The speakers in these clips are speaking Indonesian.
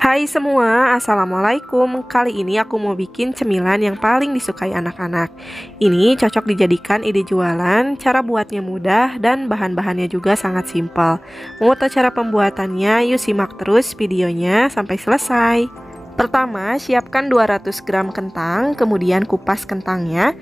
Hai semua, Assalamualaikum. Kali ini aku mau bikin cemilan yang paling disukai anak-anak. Ini cocok dijadikan ide jualan Cara buatnya mudah dan bahan-bahannya juga sangat simpel. Mau tahu cara pembuatannya? Yuk simak terus videonya sampai selesai. Pertama, siapkan 200 gram kentang Kemudian kupas kentangnya.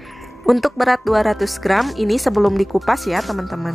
Untuk berat 200 gram ini sebelum dikupas ya teman-teman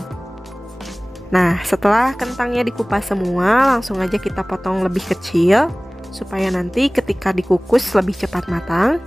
Nah, setelah kentangnya dikupas semua, langsung aja kita potong lebih kecil supaya nanti ketika dikukus lebih cepat matang.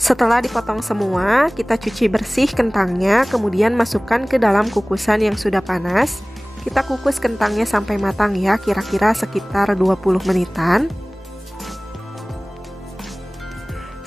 Setelah dipotong semua, kita cuci bersih kentangnya, kemudian masukkan ke dalam kukusan yang sudah panas. Kita kukus kentangnya sampai matang ya, kira-kira sekitar 20 menitan.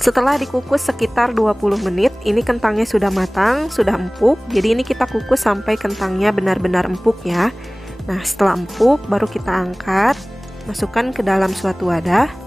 Setelah dikukus sekitar 20 menit, ini kentangnya sudah matang, sudah empuk. Jadi ini kita kukus sampai kentangnya benar-benar empuk ya. Nah, setelah empuk baru kita angkat, masukkan ke dalam suatu wadah.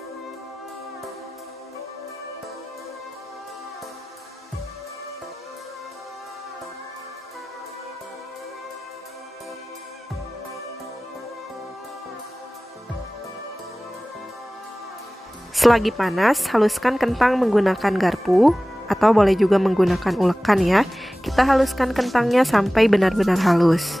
Selagi panas, haluskan kentang menggunakan garpu atau boleh juga menggunakan ulekan ya. Kita haluskan kentangnya sampai benar-benar halus.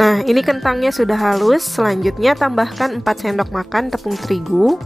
Nah, ini kentangnya sudah halus. Selanjutnya tambahkan 4 sendok makan tepung terigu,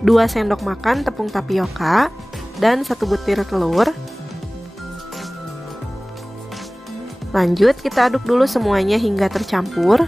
2 sendok makan tepung tapioka, dan 1 butir telur. Lanjut, kita aduk dulu semuanya hingga tercampur.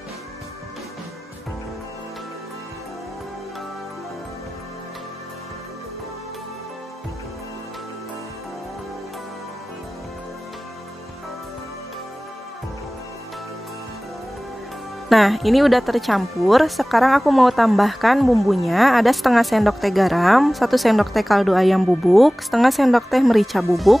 Nah, ini udah tercampur. Sekarang aku mau tambahkan bumbunya. Ada setengah sendok teh garam, satu sendok teh kaldu ayam bubuk, setengah sendok teh merica bubuk,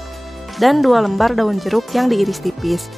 dan dua lembar daun jeruk yang diiris tipis.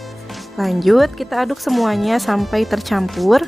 Lanjut, kita aduk semuanya sampai tercampur.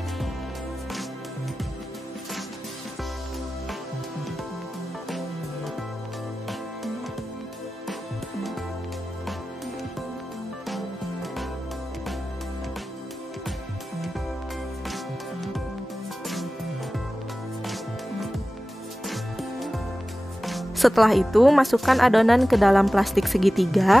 Setelah itu, masukkan adonan ke dalam plastik segitiga.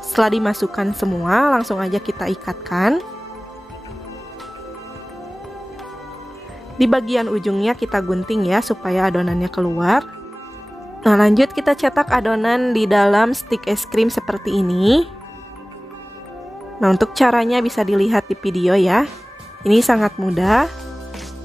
Setelah dimasukkan semua, langsung aja kita ikatkan. Di bagian ujungnya kita gunting ya, supaya adonannya keluar. Nah, lanjut kita cetak adonan di dalam stick es krim seperti ini. Nah, untuk caranya bisa dilihat di video ya. Ini sangat mudah.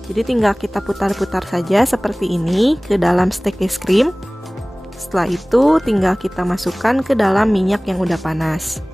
Jadi tinggal kita putar-putar saja seperti ini ke dalam steak es krim. Setelah itu tinggal kita masukkan ke dalam minyak yang udah panas.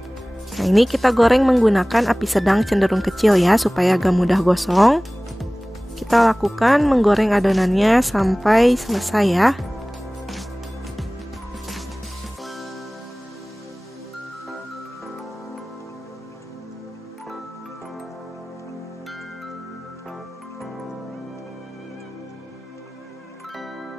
Nah ini kita goreng menggunakan api sedang cenderung kecil ya supaya agak mudah gosong. Kita lakukan menggoreng adonannya sampai selesai ya.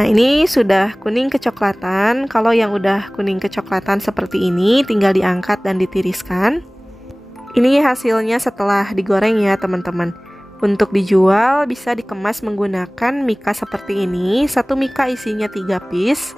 Nah, ini sudah kuning kecoklatan. Kalau yang udah kuning kecoklatan seperti ini, tinggal diangkat dan ditiriskan. Ini hasilnya setelah digoreng ya, teman-teman. Untuk dijual bisa dikemas menggunakan mika seperti ini. Satu mika isinya 3 piece.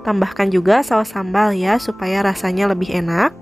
Tambahkan juga saus sambal ya supaya rasanya lebih enak.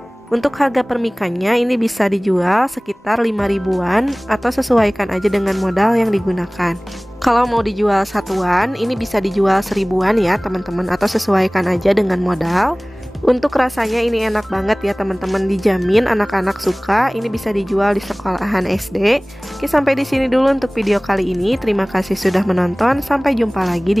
Untuk harga permikannya ini bisa dijual sekitar 5 ribuan atau sesuaikan aja dengan modal yang digunakan. Kalau mau dijual satuan, ini bisa dijual seribuan ya teman-teman atau sesuaikan aja dengan modal. Untuk rasanya ini enak banget ya teman-teman dijamin anak-anak suka. Ini bisa dijual di sekolahan SD. Oke sampai di sini dulu untuk video kali ini. Terima kasih sudah menonton. Sampai jumpa lagi di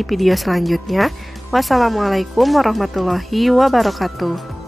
video selanjutnya. Wassalamualaikum warahmatullahi wabarakatuh.